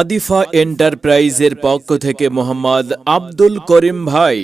আদিফা এন্টারপ্রাইজের পক্ষ থেকে মোহাম্মদ আব্দুল করিম ভাই।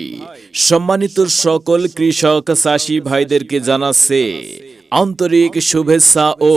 সম্মানিত সকল কৃষক চাষি ভাইদেরকে জানাচ্ছে আন্তরিক শুভেচ্ছা ও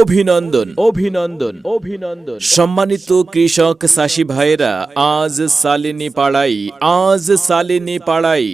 অভিনন্দন। অভিনন্দন। অভিনন্দন। সম্মানিত কৃষক চাষি ভাইরা আজ সালিনী পাড়াই আজ সালিনী পাড়াই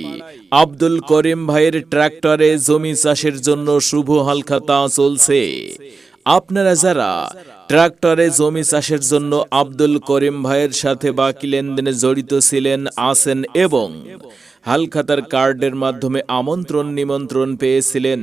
আব্দুল করিম ভাইয়ের ট্রাক্টরে জমি চাষের জন্য শুভ হালখাতা চলছে। আপনারা যারা ট্রাক্টরে জমি চাষের জন্য আব্দুল করিম ভাইয়ের সাথে বাকি লেনদেনে জড়িত ছিলেন, আছেন এবং হালখাতার কার্ডের মাধ্যমে আমন্ত্রণ নিমন্ত্রণ পেয়েছিলেন,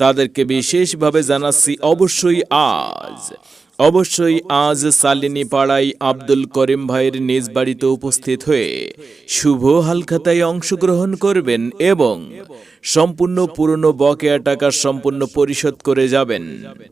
তাদেরকে বিশেষভাবে জানাচ্ছি অবশ্যই আজ অবশ্যই আজ সালিনী পাড়ায় আব্দুল করিম ভাইয়ের নিজ বাড়িতে উপস্থিত হয়ে শুভ হালখাতায় অংশগ্রহণ করবেন এবং সম্পূর্ণ পুরনো বকেয়া টাকা সম্পূর্ণ পরিশোধ করে যাবেন।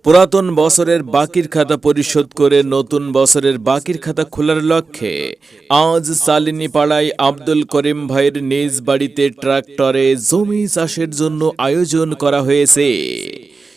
পুরাতন বছরের বাকির খাতা পরিশোধ করে নতুন বছরের বাকির খাতা খোলার লক্ষ্যে আজ সালিনী পাড়ায় আব্দুল করিম ভাইয়ের নিজ বাড়িতে ট্রাক্টরে জমি চাষের জন্য আয়োজন করা হয়েছে।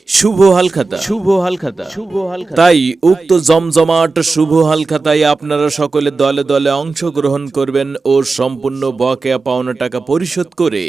শুভ হালখাতা। শুভ হালখাতা। শুভ হালখাতা। তাই উক্ত জমজমাট শুভ হালখাতায় আপনারা সকলে দলে দলে অংশগ্রহণ করবেন ও সম্পূর্ণ বকেয়া পাওনা টাকা পরিশোধ করে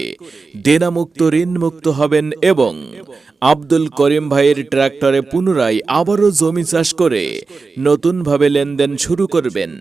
দেনামুক্ত ঋণমুক্ত হবেন এবং আব্দুল করিম ভাইয়ের ট্রাক্টরে পুনরায় আবারও জমি চাষ করে নতুনভাবে লেনদেন শুরু করবেন।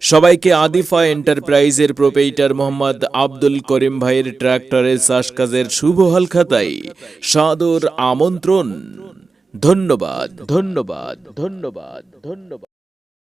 সবাইকে আদিফা এন্টারপ্রাইজের প্রোপেইটার মোহাম্মদ আব্দুল করিম ভাইয়ের ট্রাক্টরের চাষ কাজের শুভ হালখাতায় সাদর আমন্ত্রণ। ধন্যবাদ ধন্যবাদ ধন্যবাদ ধন্যবাদ।